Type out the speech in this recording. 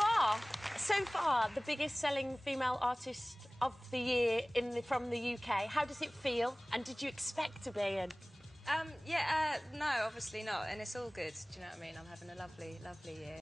are so far the biggest selling female artist of the year in the, from the UK. How does it feel? And did you expect to be? in? Um, yeah, uh, no, obviously not, and it's all good. Do you know what I mean? I'm having a lovely, lovely year.